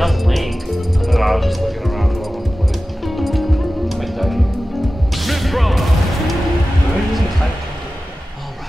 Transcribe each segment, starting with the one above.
Young Link. No, I was just looking around for one to play. Might die here. Are they using type?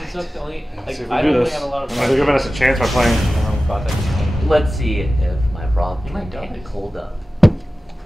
It's not the only. Let's Like, see if we I do don't really this. have a lot of. They're giving us a chance by playing. I thought that. Let's see if my problem You might die. can't hold up.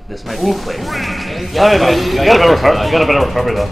This might be quick. Yeah, but you, got a better recovery. You got a better recovery though.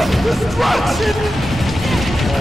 Oh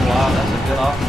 wow, that's a good offer.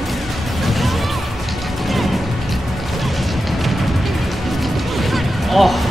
Oh.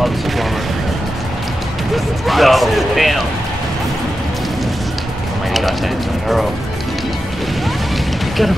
Oh, this is warmer. No. Damn. Oh my gosh, that is An arrow. Get him.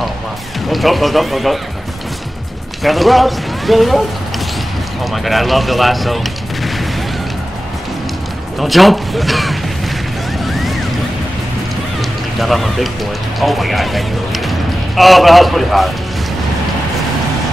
Oh wow. Don't jump, don't jump, don't jump. Stay on the ropes! Stay on the ropes! Oh my god, I love the lasso. Don't jump! God, I'm a big boy. Oh my god, thank you. Oh, but that was pretty high.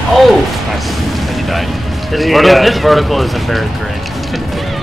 Oh! Nice. And he died. His, The, vertical, his vertical isn't very great.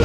Uh-oh.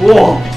Whoa!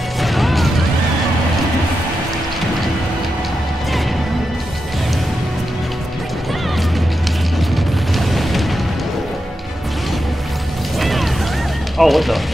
Oh, what the?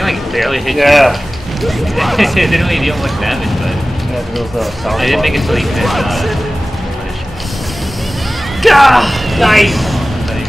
They like barely hit Yeah. you. it didn't really deal much damage, but Yeah, it was sour I didn't think it so you could uh, punish. Gah! Nice! Uh,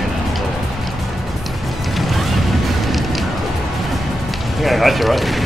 Yeah, I got you right.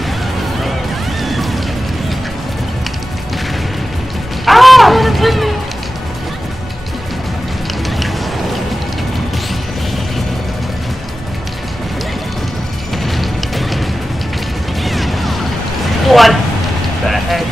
What the heck?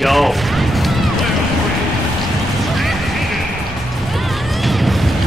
Yo.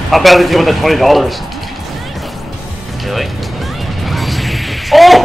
How bad did you with the twenty dollars?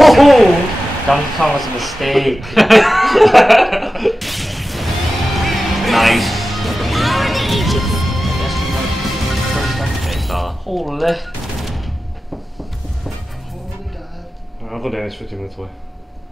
Oh! Donkey Kong was a mistake. nice. Face off. Holy. Uncle Danny's fifteen minutes away.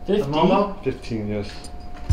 The Momo? Fifteen, yes.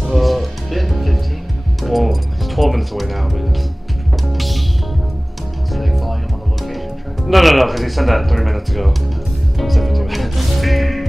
Uh, 15? Well, it's twelve minutes away now, but yes. So they following him on the location track? No, no, no, because he said that three minutes ago. I said fifteen minutes.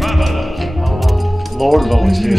Lord loans you.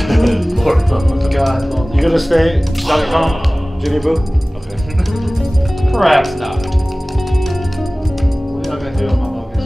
Lord loans. God, well, You gonna stay, Dr. Kong? Jimmy Boo? Okay. perhaps not. We're not gonna do a Momo against.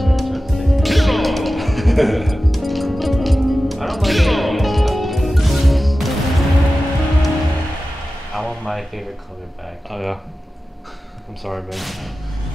I don't like. I want my favorite color back. oh yeah. I'm sorry, man.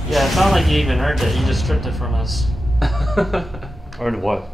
Yeah, it's not like you even heard that. You just stripped it from us. Earned what?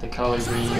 The color green.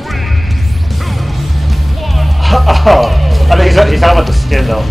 oh, I think he's, he's talking about the skin though.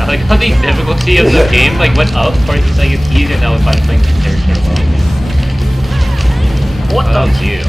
I like how the difficulty of the game like went up for it's like it's easier now if I'm playing the character well. What Oh, the? you.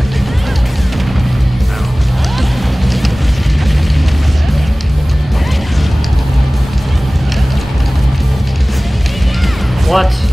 What?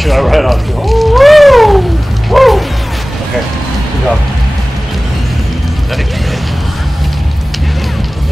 Shit, I ran off. Woo! Woo! Okay, good job. Is that a crit?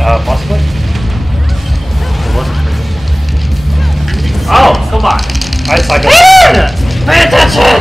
Uh, possibly? It wasn't pretty. Oh, come on. I cycled. Pay attention!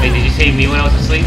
Wait, did you save me when I was asleep?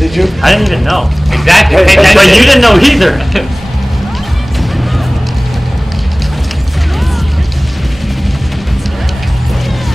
Did you? I didn't even know. Exactly. Hey, hey, But you didn't know either.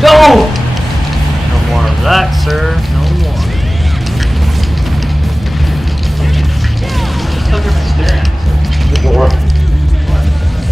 No! No more of that, sir. No more. Just Tucker for staring. The door.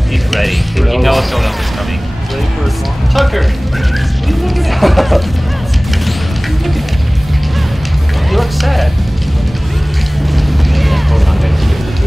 He's ready. He knows? knows someone else is coming. Ready for his long. Tucker! You look sad.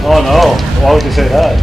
oh no, why would you say that?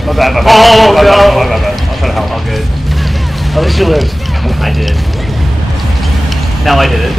Oh, my bad, my bad. Oh, my no. My bad, my bad. Good. At least you lived. I did. Now I did it.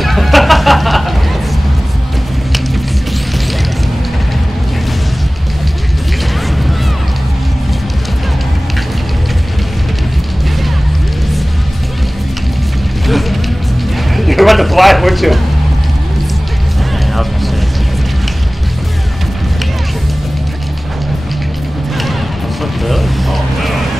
you were about to fly, weren't you?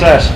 Come on, get rid of obsess.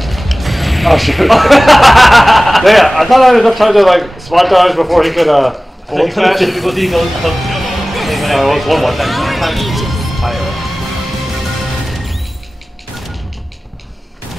Oh shoot. yeah, I thought I had enough time to like spot dodge before he could uh hold smash. difficulty goes up. What's one more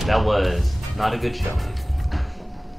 That was not a good showing.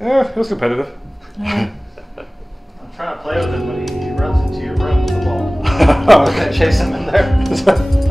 Yeah, it was competitive. I'm trying to play with him, but he runs into your room with the ball. oh, I chase him in there.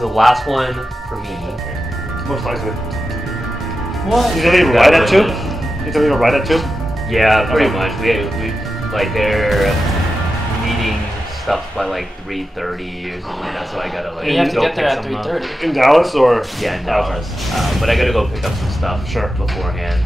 Is the last one for me. Most likely. What? You didn't leave right at two? You didn't leave right at two? Yeah, pretty Okay. much. We, we like they're meeting stuff by like 3:30 or something like that, so I gotta like You have to get there at 3:30. In Dallas or? Yeah, in Dallas. Uh, but I gotta go pick up some stuff Sure. beforehand.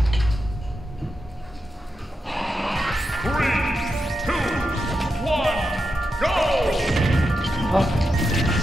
Yo!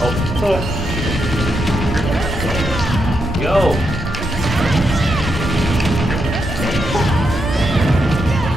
Oh,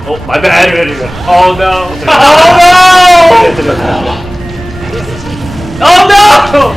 Oh, my bad. Oh no! Oh no! Oh no!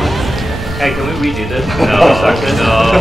Hey, can we redo this? No, no,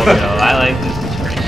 no. I like this situation.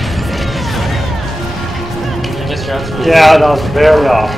You missed your answer. Yeah, that was very off.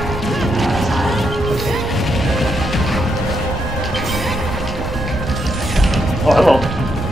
Oh, hello.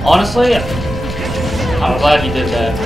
Honestly, I'm glad you did that.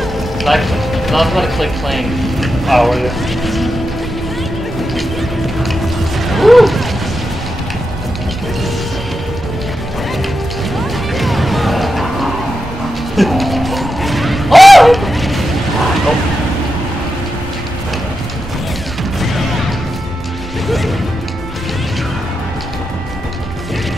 I, was about to click playing. Oh, were you? It's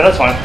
doors. Yeah, that's fine.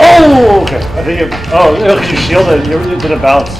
Oh, okay. I think it. Oh, look, you shielded. You you did a bounce.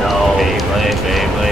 No. Play, play, play.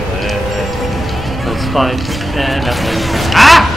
That's fine. And nothing.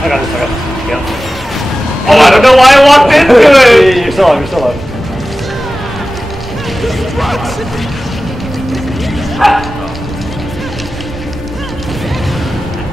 I got this. I got this. Yep. Oh, I don't know why I walked into it! You're still alive. You're still alive.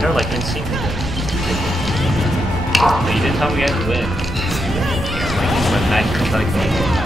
They're like in sync. But you didn't tell me I had to win. Yeah, like, it's my match comes like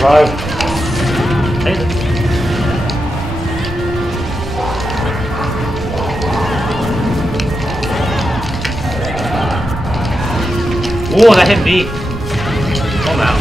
Survive. Hey, Whoa, that hit me. him out.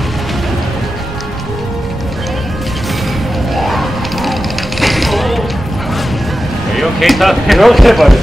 Are you okay, Tuck? You're okay, buddy.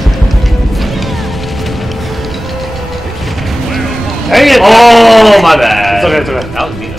Dang it! Oh, my bad. It's okay, it's okay. That was mean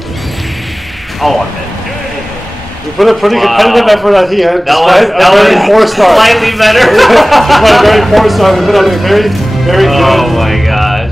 of him. Oh, I'm dead. We put a pretty Wow. competitive effort out here. That was, despite that a very poor was start. slightly better. despite a very poor start, we put up a very, very oh good. my gosh.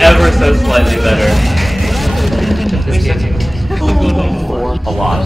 Ever so slightly better. A lot.